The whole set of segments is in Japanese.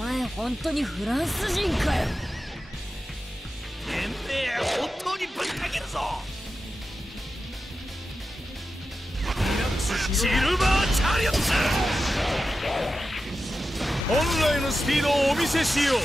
前本当にフランス人かよ。てめえ本当にぶるぞ。シルバーチャリオッツ。本来のスピードをお見せしよう。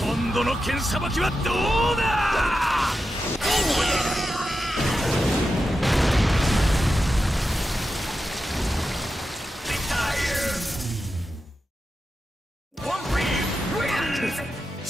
今度の剣さばきはどうだ？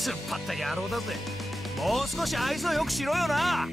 突っ張った野郎だぜ。もう少し愛想よくしろよな。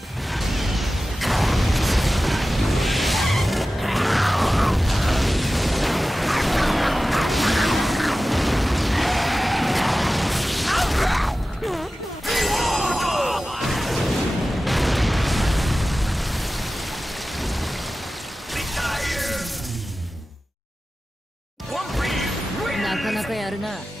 なかなかやるな。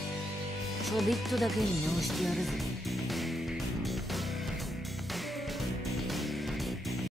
ちょびっとだけ見直してやるぜ。